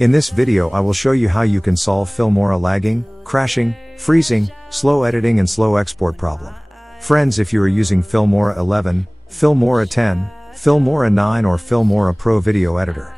In this video I will show you how you can solve Filmora lagging, crashing, freezing, slow editing and slow export problem. Friends if you are using Filmora 11, Filmora 10, Filmora 9 or Filmora Pro Video Editor.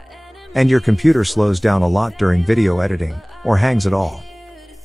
And your computer slows down a lot during video editing, or hangs at all.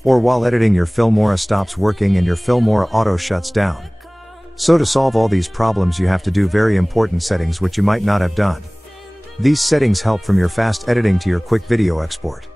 Or while editing your Filmora stops working and your Filmora auto shuts down. So to solve all these problems you have to do very important settings which you might not have done. These settings help from your fast editing to your quick video export.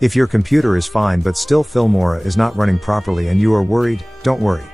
If your computer is fine but still Filmora is not running properly and you are worried, don't worry.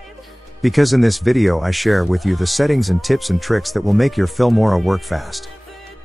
Because in this video I share with you the settings and tips and tricks that will make your Filmora work fast.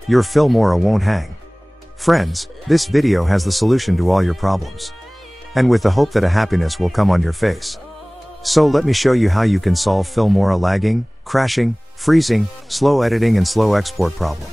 Your Filmora won't hang. Friends, this video has the solution to all your problems. And with the hope that a happiness will come on your face. So let me show you how you can solve Filmora lagging, crashing, freezing, slow editing and slow export problem.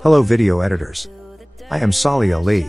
Hello video editors. I am Salih Ali.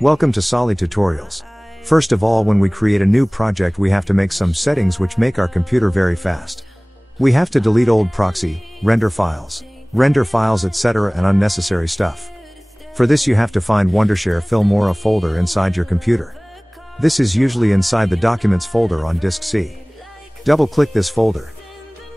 Welcome to Salih Tutorials. First of all when we create a new project we have to make some settings which make our computer very fast. We have to delete old proxy, render files, render files etc. and unnecessary stuff. For this you have to find Wondershare Filmora folder inside your computer. This is usually inside the Documents folder on disk C. Double click this folder.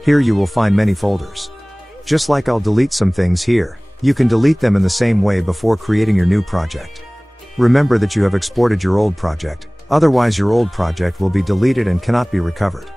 Here you will find many folders. Just like I'll delete some things here, you can delete them in the same way before creating your new project. Remember that you have exported your old project, otherwise your old project will be deleted and cannot be recovered.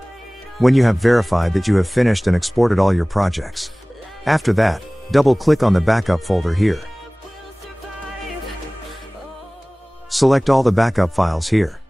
When you have verified that you have finished and exported all your projects, after that, double click on the backup folder here. Select all the backup files here.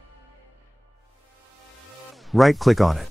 Right click on it.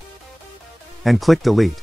And click delete.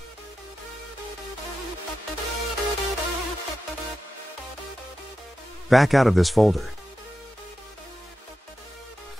Back out of this folder.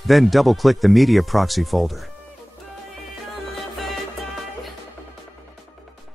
Then double click the media proxy folder.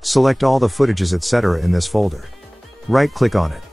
Select all the footages etc. in this folder. Right click on it.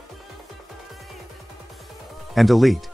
And delete.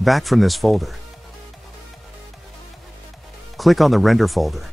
Back from this folder. Click on the render folder.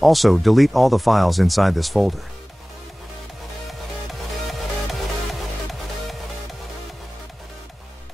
Also delete all the files inside this folder.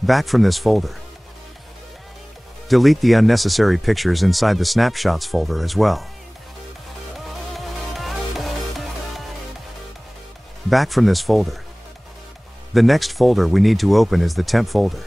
Back from this folder. Delete the unnecessary pictures inside the snapshots folder as well. Back from this folder. The next folder we need to open is the temp folder.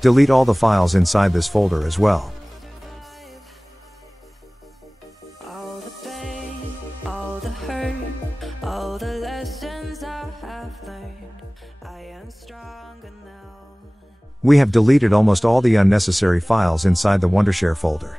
Delete all the files inside this folder as well. We have deleted almost all the unnecessary files inside the Wondershare folder.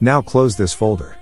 Now close this folder.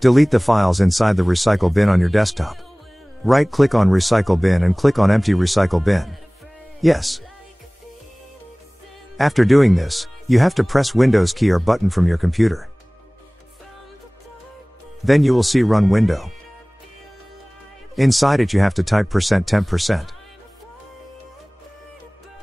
Delete the files inside the recycle bin on your desktop. Right click on recycle bin and click on empty recycle bin. Yes. After doing this, you have to press Windows key or button from your computer. Then you will see run window. Inside it you have to type percent %temp%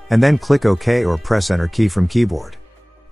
and then click OK or press Enter key from keyboard.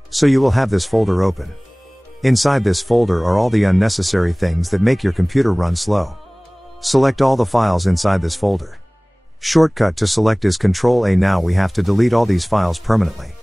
So you will have this folder open. Inside this folder are all the unnecessary things that make your computer run slow. Select all the files inside this folder. Shortcut to select is Ctrl A now we have to delete all these files permanently.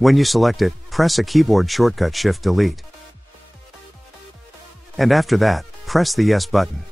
When you select it, press a keyboard shortcut Shift Delete. And after that, press the Yes button.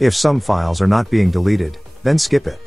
If some files are not being deleted, then skip it.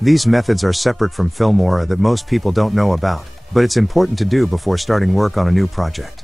These methods are separate from Filmora that most people don't know about, but it's important to do before starting work on a new project.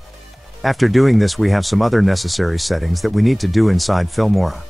After doing this we have some other necessary settings that we need to do inside Filmora.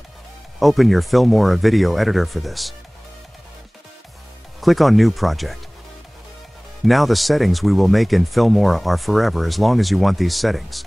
Open your Filmora video editor for this. Click on New Project. Now the settings we will make in Filmora are forever as long as you want these settings.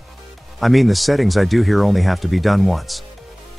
I mean the settings I do here only have to be done once.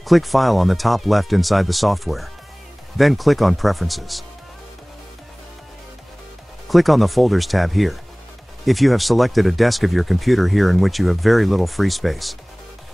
Click File on the top left inside the software. Then click on Preferences. Click on the Folders tab here. If you have selected a desk of your computer here in which you have very little free space.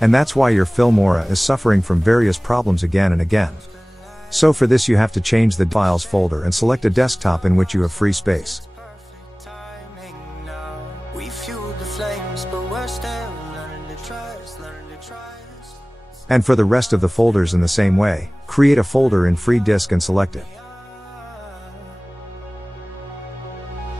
And that's why your Filmora is suffering from various problems again and again. So for this you have to change the files folder and select a desktop in which you have free space. And for the rest of the folders in the same way, create a folder in free disk and select it.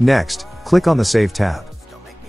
Next, click on the Save tab.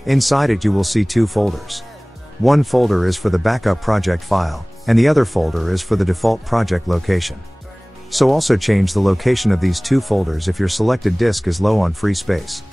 Inside it you will see two folders. One folder is for the backup project file, and the other folder is for the default project location. So also change the location of these two folders if your selected disk is low on free space.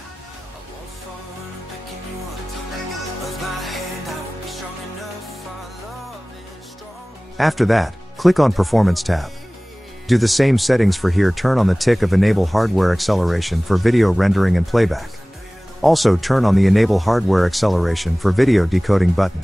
After that, click on Performance tab. Do the same settings for here turn on the tick of Enable Hardware Acceleration for video rendering and playback. Also turn on the Enable Hardware Acceleration for video decoding button.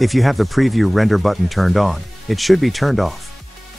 If you have the Preview Render button turned on, it should be turned off.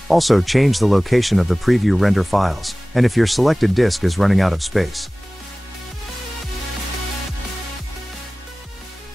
Also change the location of the preview render files, and if your selected disk is running out of space.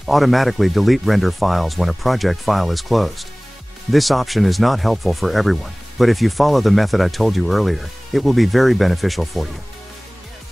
Automatically delete render files when a project file is closed. This option is not helpful for everyone. But if you follow the method I told you earlier, it will be very beneficial for you.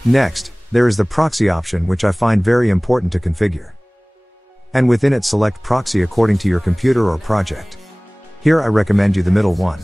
Next, there is the proxy option which I find very important to configure. And within it select proxy according to your computer or project. Here I recommend you the middle one.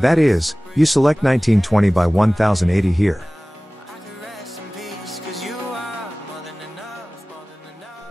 That is, you select 1920 by 1080 here.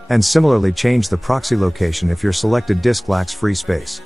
And similarly change the proxy location if your selected disk lacks free space.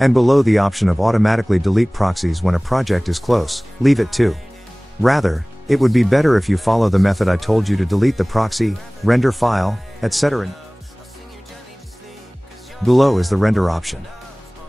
And below the option of automatically delete proxies when a project is close, leave it too. Rather, it would be better if you follow the method I told you to delete the proxy, render file, etc. Below is the render option.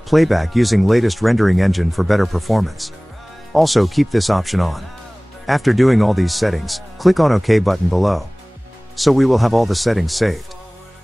Playback using latest rendering engine for better performance. Also keep this option on. After doing all these settings, click on OK button below. So we will have all the settings saved.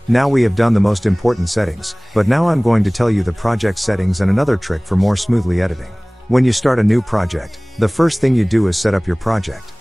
Now we have done the most important settings, but now I'm going to tell you the project settings and another trick for more smoothly editing. When you start a new project, the first thing you do is set up your project.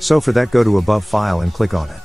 So for that go to above file and click on it.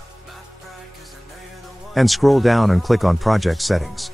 And scroll down and click on project settings.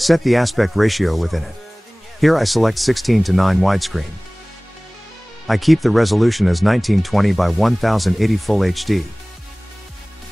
Set the aspect ratio within it. Here I select 16 to 9 widescreen. I keep the resolution as 1920 by 1080 Full HD.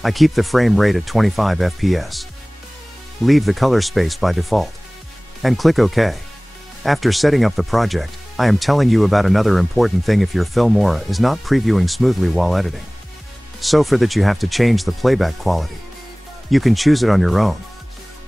I keep the frame rate at 25 FPS. Leave the color space by default. And click OK. After setting up the project, I am telling you about another important thing if your Filmora is not previewing smoothly while editing. So for that you have to change the playback quality. You can choose it on your own.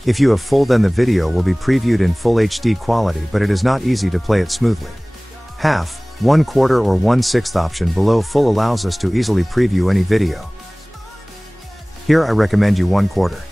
If you have full then the video will be previewed in full HD quality but it is not easy to play it smoothly. Half, one quarter or one sixth option below full allows us to easily preview any video. Here I recommend you one quarter.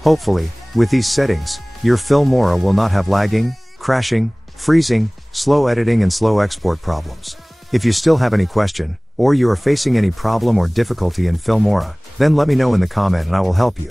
Hopefully, with these settings, your Filmora will not have lagging, crashing, freezing, slow editing and slow export problems. If you still have any question, or you are facing any problem or difficulty in Filmora, then let me know in the comment and I will help you.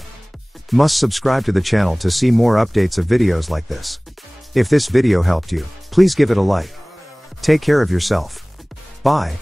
Must subscribe to the channel to see more updates of videos like this. If this video helped you, please give it a like. Take care of yourself. Bye.